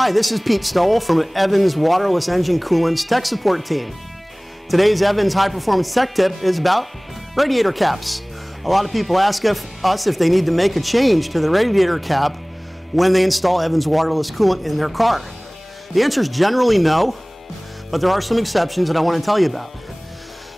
Hi, this is Pete Stowell from Evans Waterless Engine Coolant's Tech Support Team. Today's Evans High Performance Tech Tip is about radiator caps. A lot of people ask if, us if they need to make a change to the radiator cap when they install Evans Waterless Coolant in their car. The answer is generally no, but there are some exceptions that I want to tell you about.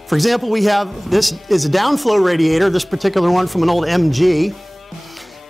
For example, we have, this is a downflow radiator, this particular one from an old MG.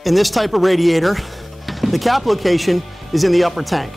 In this type of radiator, the cap location is in the upper tank,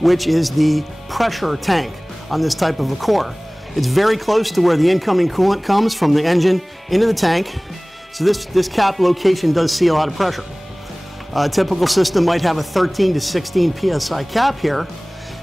which is the pressure tank on this type of a core. It's very close to where the incoming coolant comes from the engine into the tank. So this, this cap location does see a lot of pressure. A typical system might have a 13 to 16 PSI cap here.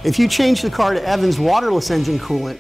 If you change the car to Evans waterless engine coolant,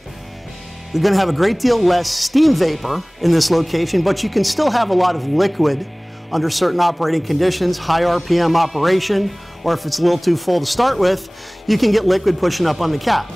you're going to have a great deal less steam vapor in this location, but you can still have a lot of liquid under certain operating conditions, high RPM operation, or if it's a little too full to start with, you can get liquid pushing up on the cap.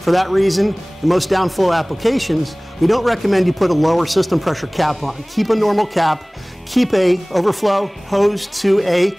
For that reason, in most downflow applications, we don't recommend you put a lower system pressure cap on. Keep a normal cap, keep a overflow hose to a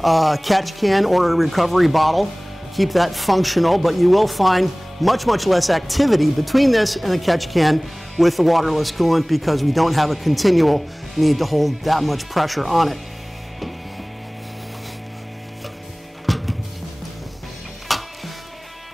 uh, catch can or a recovery bottle. Keep that functional, but you will find much, much less activity between this and the catch can with the waterless coolant because we don't have a continual need to hold that much pressure on it.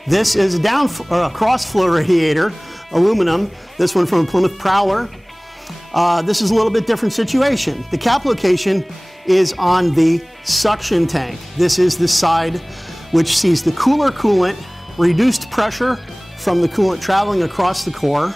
This is a down uh, cross flow radiator, aluminum. This one from a Plymouth Prowler. Uh, this is a little bit different situation. The cap location is on the suction tank. This is the side which sees the cooler coolant, reduced pressure from the coolant traveling across the core,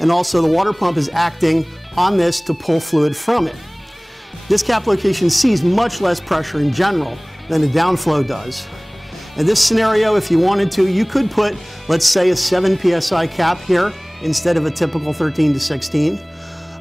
and also the water pump is acting on this to pull fluid from it. This cap location sees much less pressure in general than the downflow does. In this scenario, if you wanted to, you could put, let's say, a 7 psi cap here instead of a typical 13 to 16.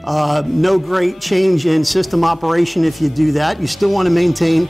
Uh, no great change in system operation if you do that. You still want to maintain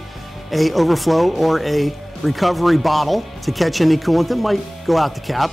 a overflow or a recovery bottle to catch any coolant that might go out the cap.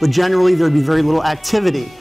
But generally, there'd be very little activity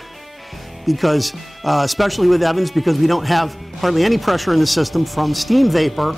because, uh, especially with Evans, because we don't have hardly any pressure in the system from steam vapor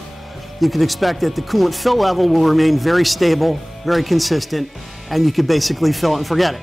you can expect that the coolant fill level will remain very stable, very consistent, and you could basically fill it and forget it.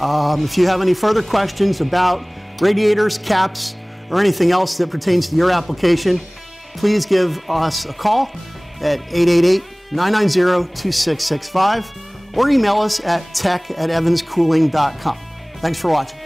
Um, if you have any further questions about radiators, caps, or anything else that pertains to your application, please give us a call at 888-990-2665 or email us at tech at evanscooling.com. Thanks for watching.